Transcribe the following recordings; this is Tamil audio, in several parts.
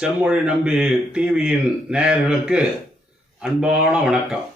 செம்மொழி நம்பி டிவியின் நேயர்களுக்கு அன்பான வணக்கம்.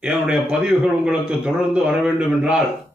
என்னுடைய பதிவுகள் உங்களுக்கு தொடர்ந்து வர வேண்டும் என்றால்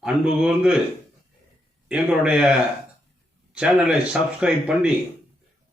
அன்பு கூர்ந்து எங்களுடைய சேனலை சப்ஸ்கிரைப் பண்ணி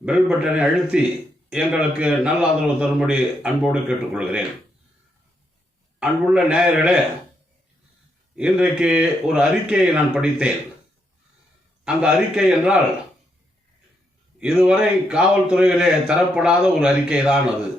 பெல் பட்டனை அழுத்தி எங்களுக்கு நல்ல ஆதரவு தரும்படி அன்போடு கேட்டுக்கொள்கிறேன். அன்புள்ள நேயர்களே இன்றைக்கு ஒரு அறிக்கையை நான் படித்தேன். அந்த அறிக்கை என்றால் இதுவரை காவல்துறையிலே தரப்படாத ஒரு அறிக்கை தான் அது.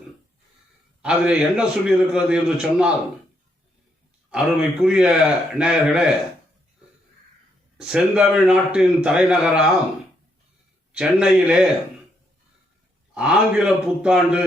அதில் என்ன சொல்லியிருக்கிறது என்று சொன்னால் அருமைக்குரிய நேயர்களே செந்தமிழ் நாட்டின் தலைநகராம் சென்னையிலே ஆங்கில புத்தாண்டு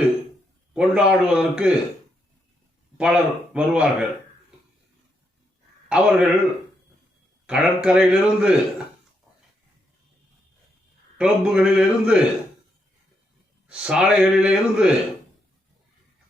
கொண்டாடுவதற்கு பலர் வருவார்கள். அவர்கள் கடற்கரையிலிருந்து கிளப்புகளிலிருந்து சாலைகளிலிருந்து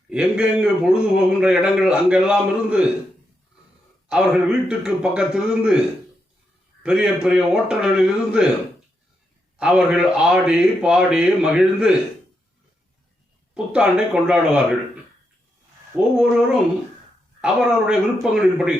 எங்கெங்கு பொழுது போகின்ற இடங்கள் அங்கெல்லாம் இருந்து அவர்கள் வீட்டுக்கு பக்கத்திலிருந்து பெரிய பெரிய ஓட்டல்களிலிருந்து அவர்கள் ஆடி பாடி மகிழ்ந்து புத்தாண்டை கொண்டாடுவார்கள். ஒவ்வொருவரும் அவரவருடைய விருப்பங்களின்படி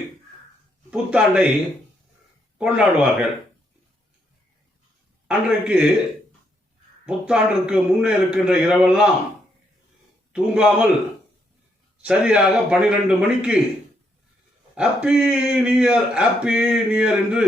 புத்தாண்டை கொண்டாடுவார்கள். அன்றைக்கு புத்தாண்டிற்கு முன்னே இருக்கின்ற இரவெல்லாம் தூங்காமல் சரியாக பனிரெண்டு மணிக்கு ஹாப்பி நியர் ஹாப்பி நியர் என்று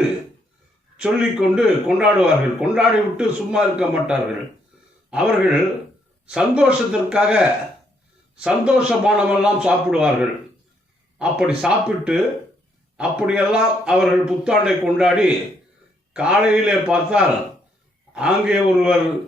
சொல்லிக்கொண்டு கொண்டாடுவார்கள். கொண்டாடிவிட்டு சும்மா இருக்க மாட்டார்கள். அவர்கள் சந்தோஷத்திற்காக சந்தோஷமானவெல்லாம் சாப்பிடுவார்கள். அப்படி சாப்பிட்டு அப்படியெல்லாம் அவர்கள் புத்தாண்டை கொண்டாடி காலையிலே பார்த்தால் அங்கே ஒருவர்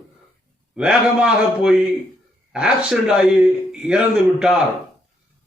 வேகமாக போய் ஆக்சிடென்ட் ஆகி இறந்து விட்டார்.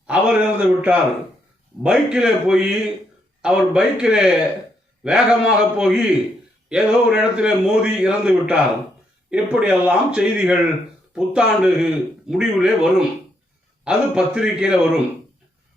அவர் இறந்து விட்டார். பைக்கிலே போய் அவர் பைக்கிலே வேகமாக போய் ஏதோ ஒரு இடத்துல மோதி இறந்து விட்டார். இப்படியெல்லாம் செய்திகள் புத்தாண்டு முடிவிலே வரும். அது பத்திரிகையில் வரும்.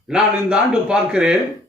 நான் இந்த ஆண்டு பார்க்கிறேன்.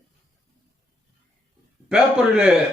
பேப்பரில்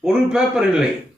ஒரு பேப்பர் இல்லை.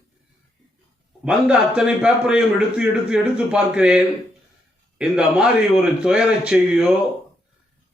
வந்த அத்தனை பேப்பரையும் எடுத்து எடுத்து எடுத்து பார்க்கிறேன். இந்த மாதிரி ஒரு துயரச் செய்தியோ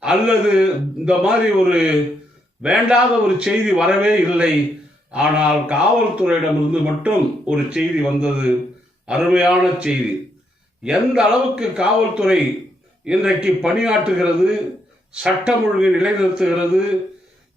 அல்லது இந்த மாதிரி ஒரு வேண்டாத ஒரு செய்தி வரவே இல்லை. ஆனால் காவல்துறையிடமிருந்து மட்டும் ஒரு செய்தி வந்தது. அருமையான செய்தி. எந்த அளவுக்கு காவல்துறை இன்றைக்கு பணியாற்றுகிறது சட்டம் ஒழுங்கை நிலைநிறுத்துகிறது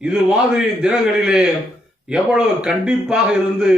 இது மாதிரி தினங்களிலே எவ்வளவு கண்டிப்பாக இருந்து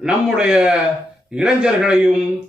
நம்முடைய இளைஞர்களையும்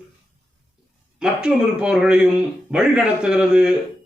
மற்றும் இருப்பவர்களையும் வழிநடத்துகிறது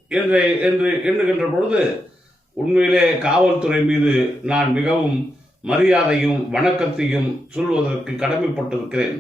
என்று என்று எண்ணுகின்ற பொழுது உண்மையிலே காவல்துறை மீது நான் மிகவும் மரியாதையும் வணக்கத்தையும் சொல்வதற்கு கடமைப்பட்டிருக்கிறேன்.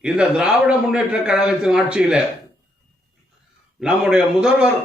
இந்த திராவிட முன்னேற்ற கழகத்தின் ஆட்சியில் நம்முடைய முதல்வர்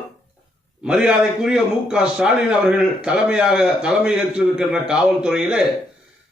மரியாதைக்குரிய மு க. ஸ்டாலின் அவர்கள் தலைமையாக தலைமையேற்றிருக்கின்ற காவல்துறையிலே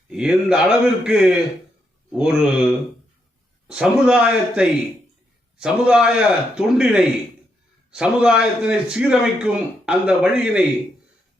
இந்த அளவிற்கு ஒரு சமுதாயத்தை சமுதாய தொண்டினை சமுதாயத்தினை சீரமைக்கும் அந்த வழியினை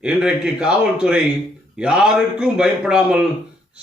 இன்றைக்கு காவல்துறை யாருக்கும் பயப்படாமல்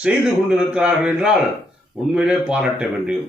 செய்து கொண்டிருக்கிறார்கள் என்றால் உண்மையிலே பாராட்ட வேண்டும்.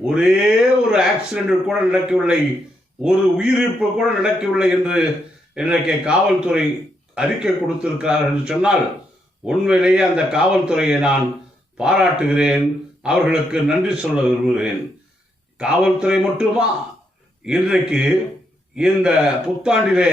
ஒரே ஒரு ஆக்சிடென்ட் கூட நடக்கவில்லை ஒரு உயிரிழப்பு கூட நடக்கவில்லை என்று இன்றைக்கு காவல்துறை அறிக்கை கொடுத்திருக்கிறார்கள் என்று சொன்னால் உண்மையிலேயே அந்த காவல்துறையை நான் பாராட்டுகிறேன். அவர்களுக்கு நன்றி சொல்ல விரும்புகிறேன். காவல்துறை மட்டுமா? இன்றைக்கு இந்த புத்தாண்டிலே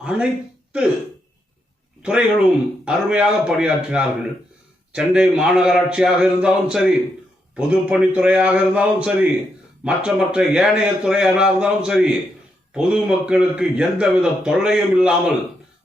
அனைத்து துறைகளும் அருமையாக பணியாற்றினார்கள். சென்னை மாநகராட்சியாக இருந்தாலும் சரி பொதுப்பணித்துறையாக இருந்தாலும் சரி மற்ற மற்ற ஏனைய துறையாக இருந்தாலும் சரி பொதுமக்களுக்கு எந்தவித தொல்லையும் இல்லாமல்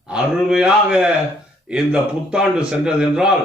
அருமையாக இந்த புத்தாண்டு சென்றதென்றால்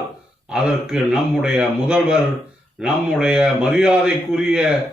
அதற்கு நம்முடைய முதல்வர் நம்முடைய மரியாதைக்குரிய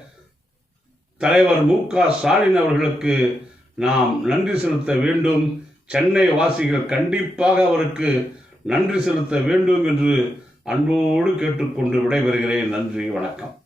தலைவர் மு க ஸ்டாலின் அவர்களுக்கு நாம் நன்றி செலுத்த வேண்டும். சென்னை வாசிகள் கண்டிப்பாக அவருக்கு நன்றி செலுத்த வேண்டும் என்று அன்போடு கேட்டுக்கொண்டு விடைபெறுகிறேன். நன்றி வணக்கம்.